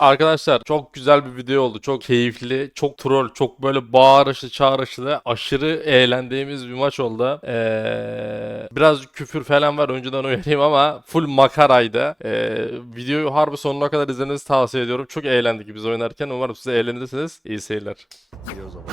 Arkadaşlar çok güzel bir video oldu. Çok keyifli, çok troll, çok böyle bağırışlı, çağrışlı, aşırı eğlendiğimiz bir maç oldu. Ee, biraz küfür falan var önceden uyarayım ama full makaraydı. Ee, videoyu harbi sonuna kadar izlemenizi tavsiye ediyorum. Çok eğlendik biz oynarken. Umarım siz eğlenirsiniz. İyi seyirler. İyi o zaman.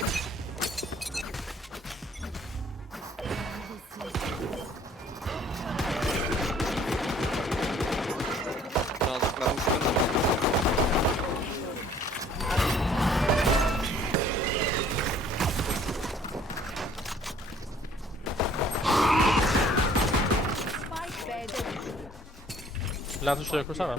Lantı şuraya kursana.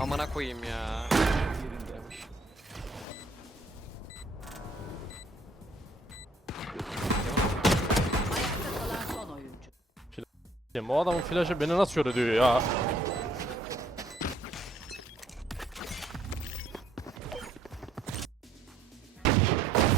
Amına koyayım ya. Bu adamın flash'ı beni nasıl kör ediyor ya?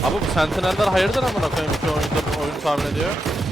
Abi bu Sentineller hayırdır amına koyayım iki oyunda oyunu tahmin ediyor.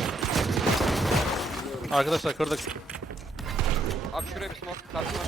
Arkadaşlar kırdık. Abi şuraya bir smoke. Karşıma.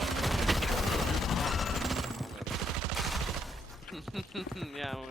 ya onu.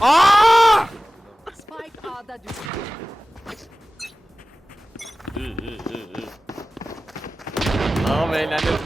Aa! Spike A'da düştü. Ama eğlendim.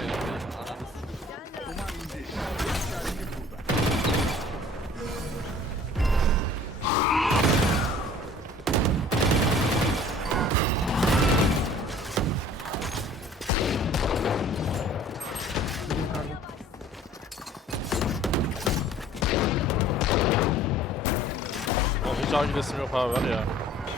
Gidesim yok abi var ya.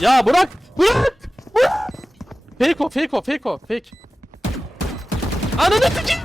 Ya bırak! Bırak! Bırak! Fake o, fake o, fake o, fake. Ananı sikeyim!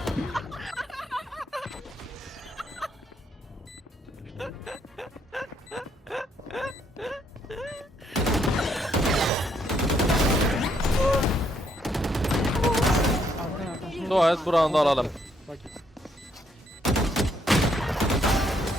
Buranı da alalım.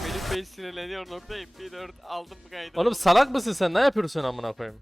Melih Bey sinirleniyor nokta MP4 aldım kaydı. Oğlum salak mısın sen? Ne yapıyorsun amına koyayım?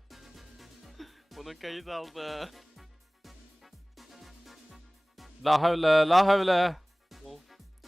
Bunun kayıt aldı. La havle, la havle. Of.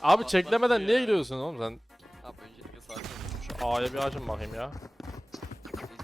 Abi Allah çeklemeden ya. niye gidiyorsun oğlum sen? Abi öncelikle sakin ol. Şu A'ya bir açın bakayım ya.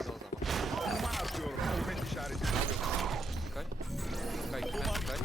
İzle o zaman. Kay. Kay kay kay.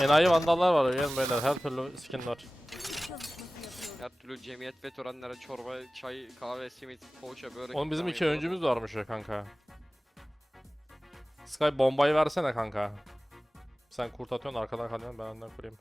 Enayi vandallar var gelin beyler her türlü skin var. Her türlü cemiyet ve törenlere çorba, çay, kahve, simit, poğaça, börek. Oğlum bizim iki öncümüz varmış ya kanka. Sky bombayı versene kanka. Sen kurt atıyorsun arkadan kalıyorsun ben önden kurayım.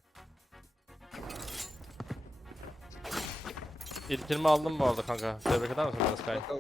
İlkilimi aldım bu arada kanka. Tebrik eder misin bana Sky?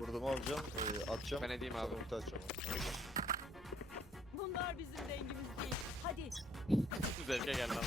Vurdum alacağım, e, atacağım. Ben edeyim abi. Sonra ulti atacağım. Bunlar bizim dengimiz değil. Hadi. Zevke geldi adam.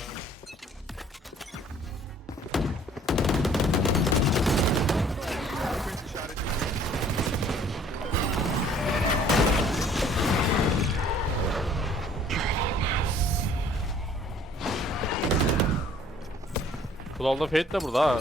Kulağında Fate de burada ha.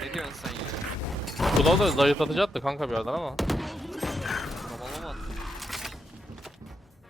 Ne diyorsun sen ya? Kulağı da zayıflatacaktı kanka bir yerden ama.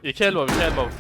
İki elbow, iki elbow.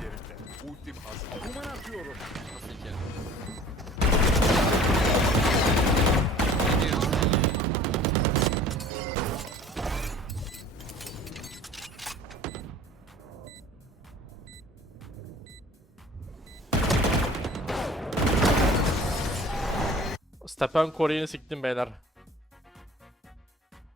Stephen Curry'ni siktim beyler.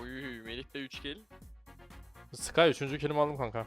Oy Melih de 3 kill. Sky 3. kelime aldım kanka.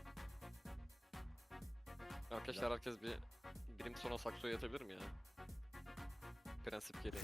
Arkadaşlar herkes bir birim sona saksoya yatabilir mi ya? Prensip gereği.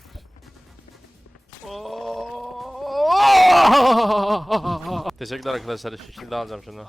Teşekkürler arkadaşlar. Şekilde alacağım şimdi. Ya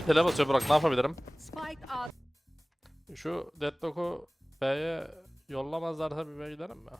CTRL'e basıyor bırak ne yapabilirim? Spike Şu Deadlock'u B'ye yollamazlarsa bir B'ye gidelim mi?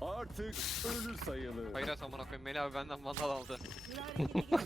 Artık ölü sayılır. Hayır et amına koyayım. Melih abi benden vandal aldı.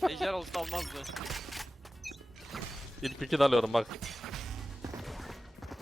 Ejder olsa almazdı. İlk piki de alıyorum bak.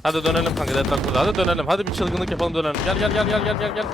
Hadi dönelim kanka Deadlock burada. Hadi dönelim. Hadi bir çılgınlık yapalım dönelim. Gel gel gel gel gel gel gel.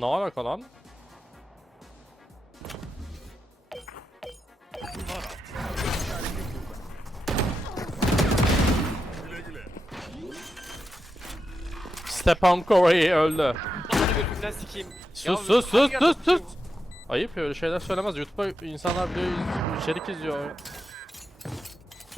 Ne alaka lan? Stepan Kore'yi öldü. Hadi götümden sikeyim. Sus sus sus sus sus. Ayıp ya öyle şeyler söylemez. YouTube'da insanlar video iz- içerik izliyor.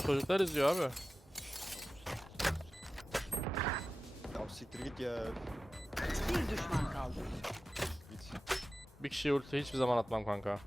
Çocuklar izliyor abi. Ya siktir git ya. Bir düşman kaldı. Bir kişiye ulti hiçbir zaman atmam kanka.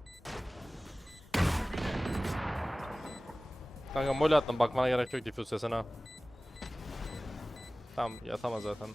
Kanka mole attım bakmana gerek yok diffuse sesine. Tamam yatamaz zaten.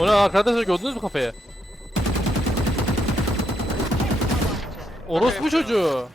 O ne arkadaşlar gördünüz mü kafayı? Orospu çocuğu.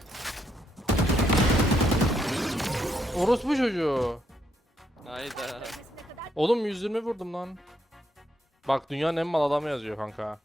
Orospu çocuğu. Hayda. Oğlum 120 vurdum lan. Bak dünyanın en mal adamı yazıyor kanka.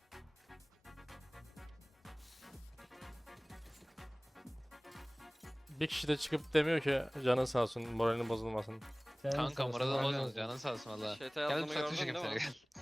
Bir kişi de çıkıp demiyor ki canın sağ olsun moralin bozulmasın. Kanka Murat'ın olmaz canın sağ olsun valla. Gel seni mi? gel.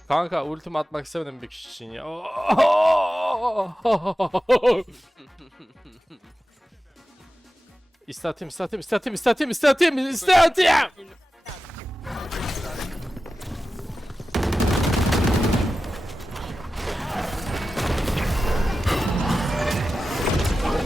Kanka ultim atmak istemedim bir kişi için ya. İstatayım, istatayım, istatayım, istatayım, istatayım, istatayım.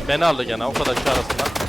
Beni aldı gene o kadar kişi arasında.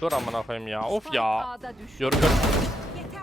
Dur amına koyayım ya. Of ya. Yorum gör. Yeter.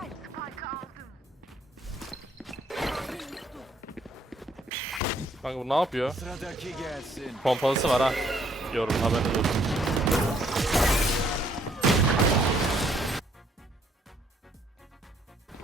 Kanka bu ne yapıyor? Sıradaki gelsin. Pompalısı var ha. Yorum haberiniz olsun.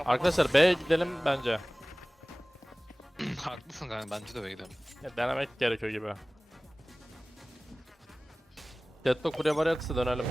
Arkadaşlar B'ye gidelim bence. Haklısın kanka bence de öyle gidelim. Ya, denemek gerekiyor gibi. Deadlock buraya bariyer atsa dönelim.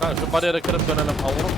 Kanka şu bariyeri kırıp dönelim. Avurum.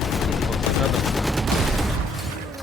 Dönelim.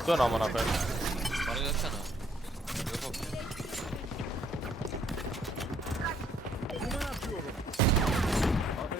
Dön amına koyayım. Bana gelsene. Yok yok.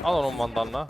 Al onun vandalına.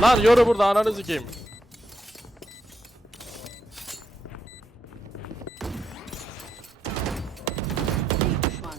Lan yoru burada ananı sikeyim. Düşman.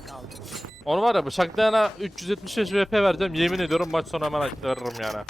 Onu var ya bıçaklayana 375 VP vereceğim yemin ediyorum maç sonu hemen aktarırım yani.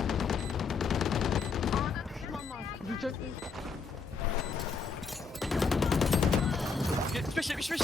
Yetmiş beş, yetmiş beş.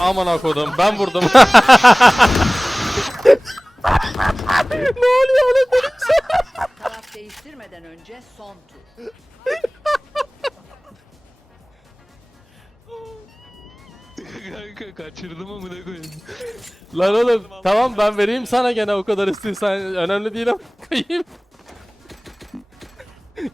Aman akodum ben vurdum. ne oluyor oğlum benim Taraf önce son tur. Kanka kaçırdım amına koyayım. Lan oğlum tamam ben vereyim sana gene o kadar istiyorsan önemli değil ama koyayım.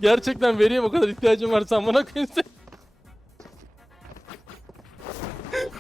Gerçekten vereyim o kadar ihtiyacım var sen bana koyayım sen.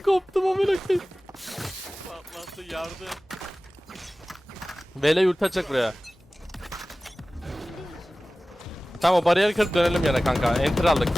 Koptum amına koyayım. Patlattı yardım. Vele yurt açacak buraya. Tamam o bariyer kırıp dönelim yana kanka. Enter aldık.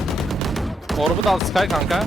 Orbu al Sky kanka.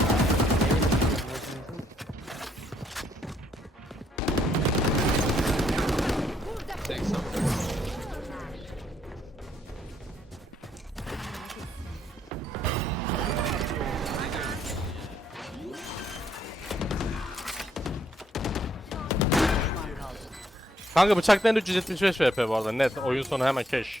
Kanka bıçakların 375 VP bu arada net. Oyun sonu hemen cash.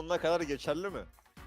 Sonuna kadar geçerli mi?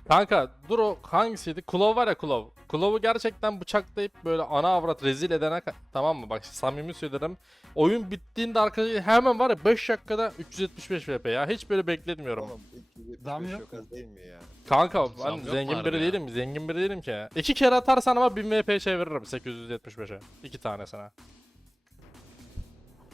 Kanka dur o hangisiydi? Klov var ya Klov. Klov'u gerçekten bıçaklayıp böyle ana avrat rezil edene tamam mı? Bak samimi söylerim. Oyun bittiğinde arkadaşlar hemen var ya 5 dakikada 375 VP ya. Hiç böyle bekletmiyorum. Oğlum 275 Zam yok az değil mi ya? Kanka Zam ben yok mu zengin harbi biri ya? değilim. Zengin biri değilim ki. İki kere atarsan ama 1000 VP çeviririm 875'e. İki tanesine.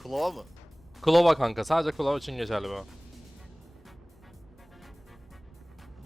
Klova mı? Klova kanka. Sadece Klova için geçerli bu.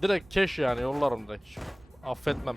Direkt cash yani yollarım direkt. Affetmem.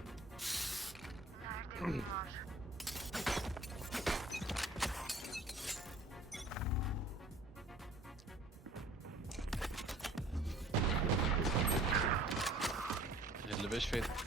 Cık, 55 fade.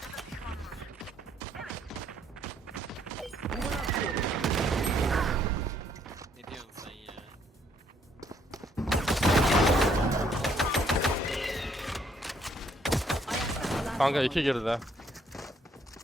Kanka son 2 oyuncu. girdi.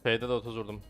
P'de de 30 vurdum.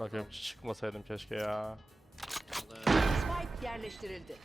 Bakayım çıkmasaydım keşke ya. Spike yerleştirildi.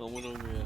Aman oğlum ya.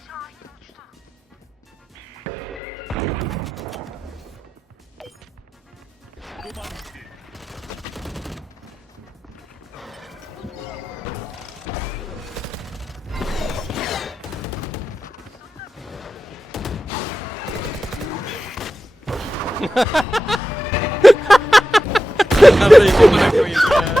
Neredeyim amına koyayım ya.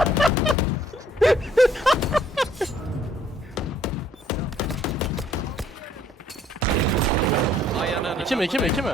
Ay ananı. 2 mi 2 mi 2 mi?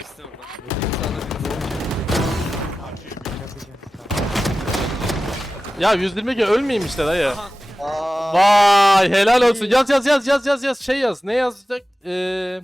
İkisi orada. Ya 122 ölmeyeyim işte dayı. Vay helal olsun. Yaz yaz yaz yaz yaz yaz şey yaz. Ne yazacak? Ee,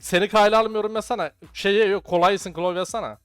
seni kayla almıyorum yazsana. Şeye yok kolaysın Klov yazsana.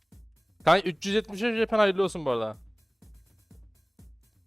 Kanka 375 jepen hayırlı olsun bu arada.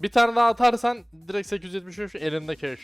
Bir tane daha atarsan direkt 875 elinde cash.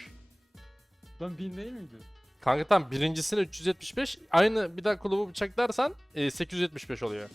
Lan bin değil miydi? Kanka tamam birincisini 375 aynı bir daha kulubu bıçaklarsan e, 875 oluyor.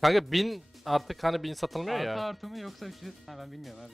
Kanka 1000 artık hani 1000 satılmıyor Artı ya. artı mı yoksa 300? Ha ben bilmiyorum abi.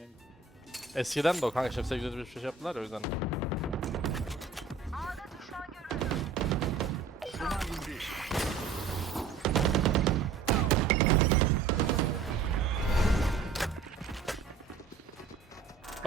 Eskiden de o kanka şimdi 875 yaptılar ya o yüzden.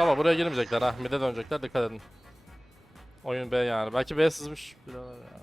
Baba buraya girmeyecekler ha. Mid'e dönecekler dikkat edin. Oyun B yani. Belki B sızmış. Bilemem ya.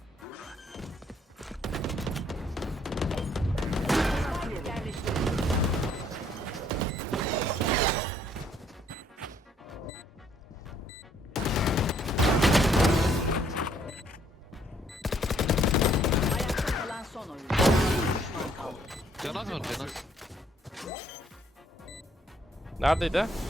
Spike yerleştirildi.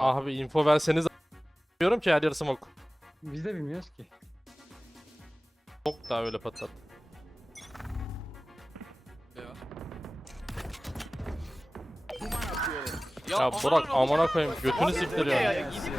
Abi info verseniz diyorum ki her yer smoke. Biz de bilmiyoruz ki. Çok daha öyle patlat. Ya Burak amına koyayım götünü siktir ya. Şimdi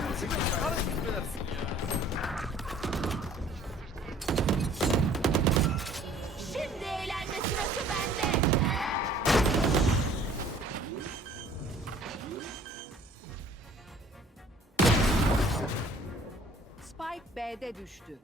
B'de düştü.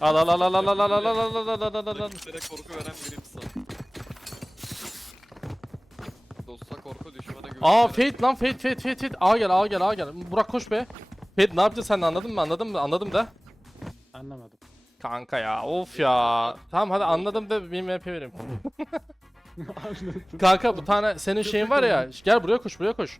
al al al al al al al al al al al al al al al. Kimsene korku veren birimsin. Dosta korku düşmana güven. Aa Fate lan Fate Fate Fate Fate. A gel A gel A gel. Burak koş be. Fate ne yapacaksın sen de anladın mı anladın mı anladım da. Anlamadım. Kanka ya of ya. Tamam hadi anladım da bir MP vereyim. Kanka bu tane senin şeyin var ya. Gel buraya koş buraya koş.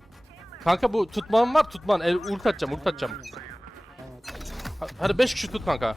Kanka bu tutman var tutman. El ult atacağım ult atacağım. Hadi 5 kişi tut kanka.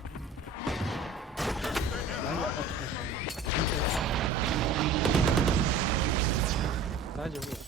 Sadece bu.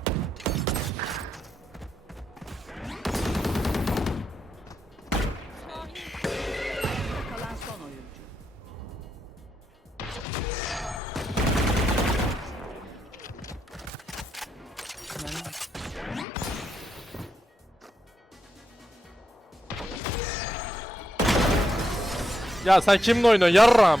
Ya sen kimle oynuyorsun yarram?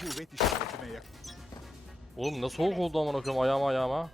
Kuvvet işaretine yakın. Oğlum ne soğuk oldu amına koyayım ayağıma ayağıma.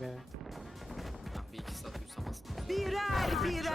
Ve Bir iki saat uyusamazsın. Birer birer.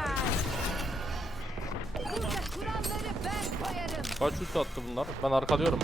Burada kuralları ben koyarım. Kaç ult attı bunlar? Ben arkalıyorum.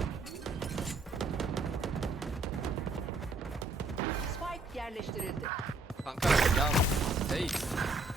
Hey.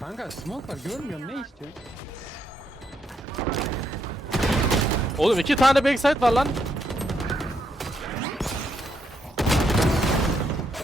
Kanka smoke var görmüyorum ne istiyorsun? Oğlum iki tane backside var lan.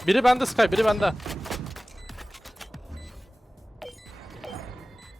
Biri bende Sky, biri bende.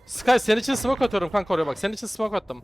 Sky senin için smoke atıyorum kanka oraya bak. Senin için smoke attım.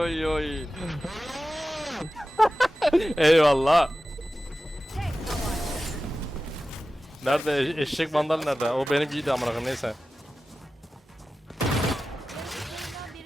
Oy oy. Eyvallah. Nerede E- eşek mandal nerede? O benim giydi amına koyayım neyse.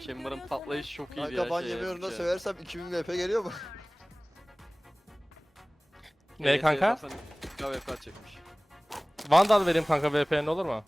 Chamber'ın patlayışı çok iyiydi ya. Kanka ban şey yemiyorum da yapınca. söversem 2000 VP geliyor mu? Ne Evet, kanka? yaparsan KVP çekmiş. Vandal vereyim kanka VPN olur mu?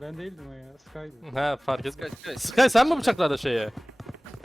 Ben değildim o ya. Sky'dı. He fark et. Sky Sky. Sky sen mi bıçakladın şeyi?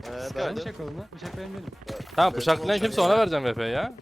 Ee, Ben ben de. bıçak oldum lan. Bıçak benim benim. Tamam Benim bıçaklayan kimse ona vereceğim VP'yi ya.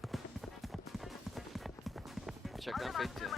Bıçaktan fake ya.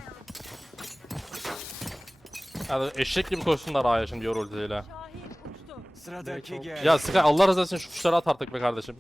Hadi eşek gibi koşsunlar A'ya şimdi yor ultiyle. Şahin uçtu. Sıradaki gel. Ya Sky Allah razı olsun şu kuşları at artık be kardeşim.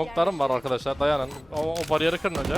Smoklarım var arkadaşlar dayanın. O, o bariyeri kırın önce.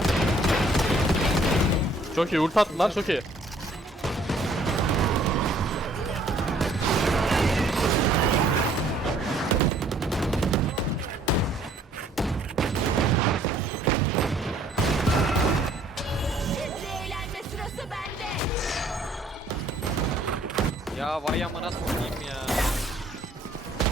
Çok iyi ult attılar çok iyi.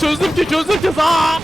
Çözdüm ki çözdüm ki aa!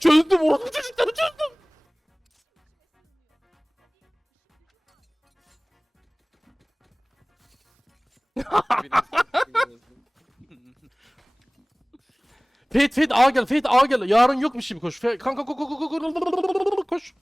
Çözdüm oğlum çocukları çözdüm. Fate Fate A gel Fate A gel. Yarın yokmuş gibi koş. Fe- Kanka koş koş koş koş koş.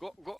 go go.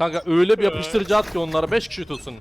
Kanka öyle bir yapıştırıcı at ki onlara 5 kişi tutsun.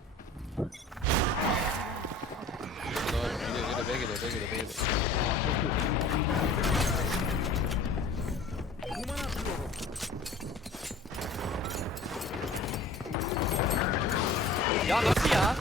Ya nasıl ya?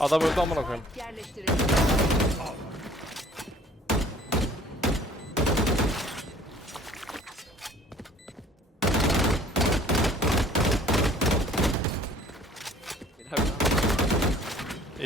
Adam öldü amına koyayım. Yerleştirildi.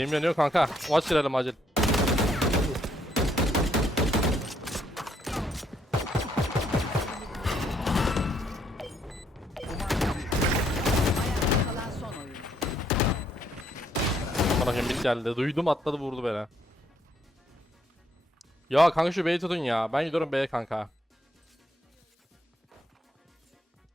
Eğimleniyor kanka. Maç girelim acil. Koyayım bit geldi. Duydum atladı vurdu beni. Ya kanka şu B'yi tutun ya. Ben gidiyorum B'ye kanka.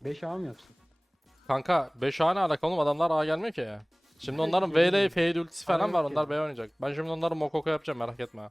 5 A mı yapsın? Kanka 5 ne alakalı oğlum adamlar A gelmiyor ki. Şimdi onların VL, Fade ultisi falan Aynen var onlar B oynayacak. Ben şimdi onları Mokoko yapacağım merak etme.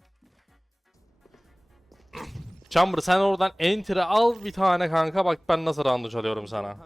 Chamber sen oradan enter'ı al bir tane kanka bak ben nasıl round'u çalıyorum sana.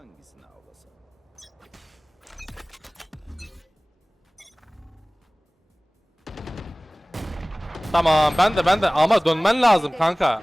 Tamam ben de ben de ama dönmen lazım kanka.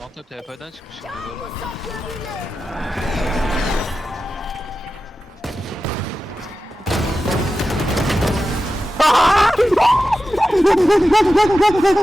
Monta TP'den çıkmış.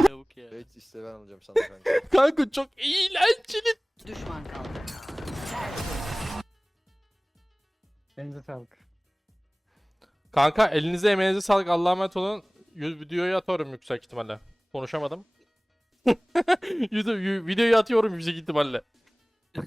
Çabuk ya. Evet işte ben alacağım sana kanka. Kanka çok eğlenceli. Düşman kaldı. Elinize sağlık. Kanka elinize emeğinize sağlık Allah'a emanet olun. Yüz videoyu atıyorum yüksek ihtimalle. Konuşamadım. YouTube yu- videoyu atıyorum yüksek ihtimalle.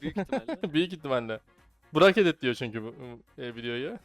Büyük ihtimalle. Büyük ihtimalle. Burak edit diyor çünkü bu e, videoyu.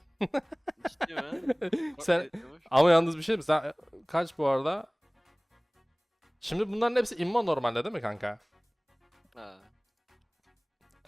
Ciddi mi? Sen-. Ama yalnız bir şey mi? Sen kaç bu arada? Şimdi bunların hepsi immo normalde değil mi kanka? Ha.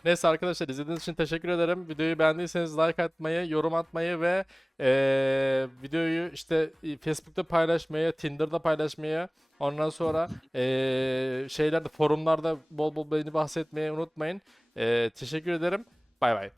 Neyse arkadaşlar izlediğiniz için teşekkür ederim. Videoyu beğendiyseniz like atmayı, yorum atmayı ve eee, videoyu işte Facebook'ta paylaşmayı, Tinder'da paylaşmayı, ondan sonra eee, şeylerde forumlarda bol bol beni bahsetmeyi unutmayın. Eee, teşekkür ederim. Bay bay.